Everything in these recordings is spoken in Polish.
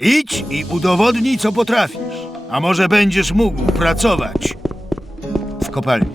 Idź i udowodnij, co potrafisz. A może będziesz mógł pracować w kopalni.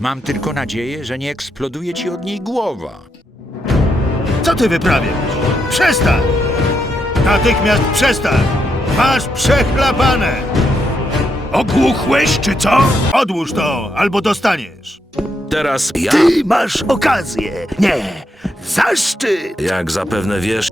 Mam tylko nadzieję, że nie eksploduje ci od niej głowa. Co ty wyprawiasz? Przestań! Natychmiast przestań! Masz przechlapane! Ogłuchłeś, czy co? Odłóż to, albo dostaniesz. Teraz ja, Ty masz okazję. Nie, zaszczyt. jak zapewne wiesz,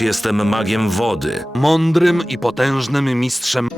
jestem magiem wody. mądrym i potężnym mistrzem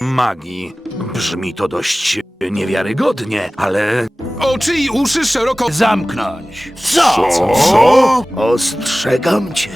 magii. Brzmi to dość niewiarygodnie, ale Oczy i uszy szeroko... Zamknąć! Co? Co? Ostrzegam cię.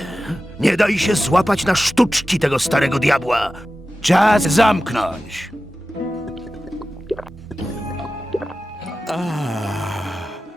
Nie daj się złapać na sztuczki tego starego diabła. Czas zamknąć!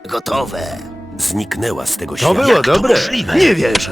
Gotowe. Zniknęła z tego To świata. było dobre. Nie wierzę.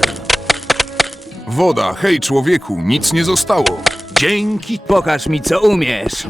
Woda, hej człowieku, nic nie zostało. dzięki Pokaż mi, co umiesz.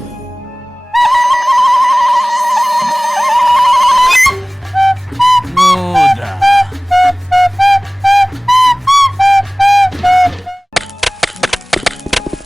Nuda.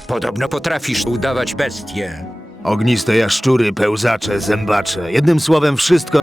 Podobno potrafisz udawać bestię. Ogniste jaszczury, pełzacze, zębacze. Jednym słowem wszystko...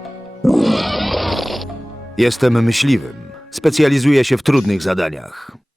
Jestem myśliwym. Specjalizuję się w trudnych zadaniach.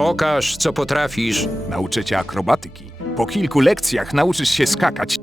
Pokaż, co potrafisz. Nauczę cię akrobatyki. Po kilku lekcjach nauczysz się skakać.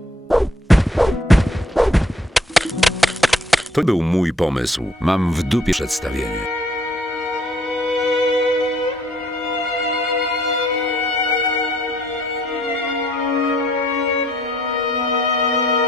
To był mój pomysł. Mam w dupie przedstawienie.